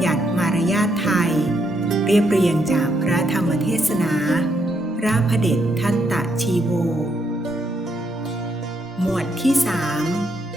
หยาดมารยาทไทย เรียบเรียงจากพระธรรมเทศนา พระพเดชทัตตะชีโว หมวดที่สาม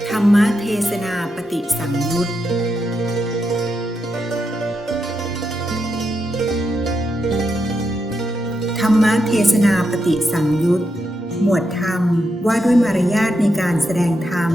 ธรรมเทศนาปฏิสังยุตธรรมเทศนาปฏิสังยุตหมวดธรรมว่าด้วยมารยาทในการแสดงธรรม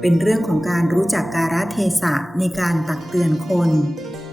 เป็นเรื่องของการรู้จักการะเทศะในการตักเตือนคน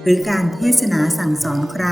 หรือการเทศนาสั่งสอนใคร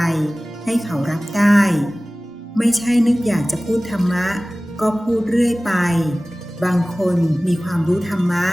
ให้เขารับได้ ไม่ใช่นึกอยากจะพูดธรรมะ ก็พูดเรื่อยไป บางคนมีความรู้ธรรมะ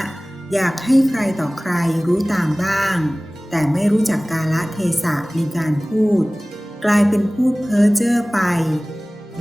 อยากให้ใครต่อใครรู้ตามบ้าง แต่ไม่รู้จักกาละเทศะในการพูด กลายเป็นพูดเพ้อเจ้อไป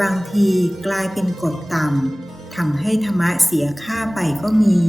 บางทีกลายเป็นกฎต่ำทำให้ธรรมะเสียค่าไปก็มี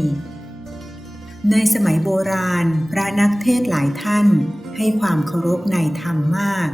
ในสมัยโบราณ พระนักเทศหลายท่าน ให้ความเคารพในธรรมมาก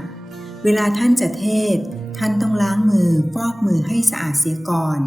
เวลาท่านจะเทศ ท่านต้องล้างมือฟอกมือให้สะอาดเสียก่อน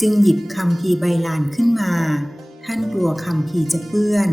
จึงหยิบคำพีใบลานขึ้นมา ท่านกลัวคำพีจะเปื้อน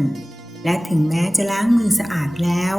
และถึงแม้จะล้างมือสะอาดแล้ว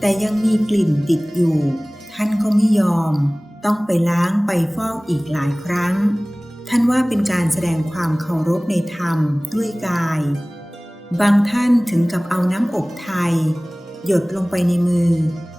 แต่ยังมีกลิ่นติดอยู่ ท่านก็ไม่ยอม ต้องไปล้างไปฟอกอีกหลายครั้ง ท่านว่าเป็นการแสดงความเคารพในธรรมด้วยกายบางท่านถึงกับเอาน้ำอบไทย หยดลงไปในมือ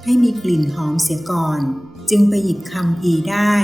ให้มีกลิ่นหอมเสียก่อน จึงไปหยิบคำพีได้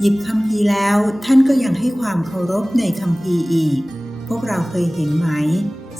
หยิบคำพีแล้วท่านก็ยังให้ความเคารพในคำพีอีก พวกเราเคยเห็นไหม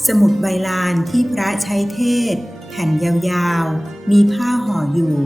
สมุดใบลานที่พระใช้เทศ แผ่นยาวๆ มีผ้าห่ออยู่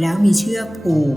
แล้วมีเชือกผูก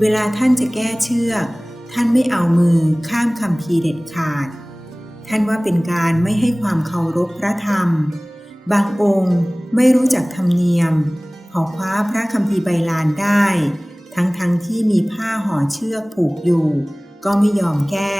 เวลาท่านจะแก้เชือก ท่านไม่เอามือข้ามคำพีเด็ดขาด ท่านว่าเป็นการไม่ให้ความเคารพพระธรรม บางองค์ไม่รู้จักธรรมเนียม ขอคว้าพระคัมภีร์ใบลานได้ ทั้งๆทที่มีผ้าห่อเชือกผูกอยู่ ก็ไม่ยอมแก้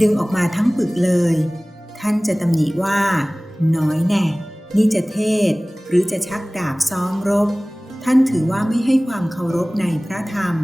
ดึงออกมาทั้งปึกเลย ท่านจะตำหนิว่า น้อยแน่ นี่จะเทศ หรือจะชักดาบซ้อมรบ ท่านถือว่าไม่ให้ความเคารพในพระธรรม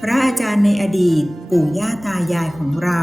พระอาจารย์ในอดีตปู่ย่าตายายของเรา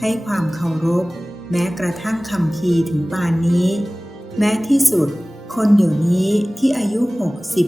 ให้ความเคารพ แม้กระทั่งคำพีถึงปานนี้ แม้ที่สุด คนเดี๋ยวนี้ที่อายุ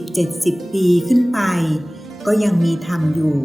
60-70 ปีขึ้นไป ก็ยังมีธรรมอยู่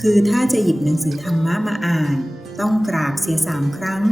คือถ้าจะหยิบหนังสือธรรมะมาอ่าน ต้องกราบเสียสามครั้ง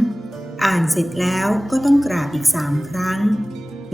อ่านเสร็จแล้วก็ต้องกราบอีกสามครั้ง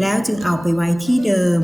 แล้วจึงเอาไปไว้ที่เดิม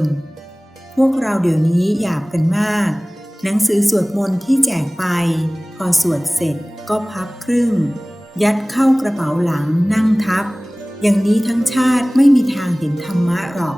พวกเราเดี๋ยวนี้หยาบกันมาก หนังสือสวดมนต์ที่แจกไป พอสวดเสร็จก็พับครึ่ง ยัดเข้ากระเป๋าหลังนั่งทับ อย่างนี้ทั้งชาติไม่มีทางเห็นธรรมะหรอก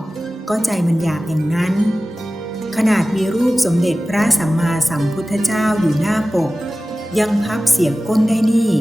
ก็ใจมันหยาบอย่างนั้น ขนาดมีรูปสมเด็จพระสัมมาสัมพุทธเจ้าอยู่หน้าปก ยังพับเสียบก้นได้นี่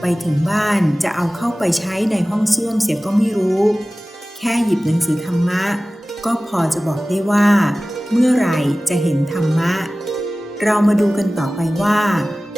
ไปถึงบ้านจะเอาเข้าไปใช้ในห้องส้วมเสียก็ไม่รู้ แค่หยิบหนังสือธรรมะ ก็พอจะบอกได้ว่า เมื่อไหร่จะเห็นธรรมะ เรามาดูกันต่อไปว่า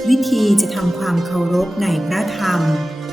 วิธีจะทำความเคารพในพระธรรม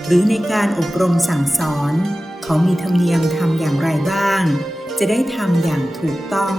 หรือในการอบรมสั่งสอน เขามีธรรมเนียมทำอย่างไรบ้าง จะได้ทำอย่างถูกต้อง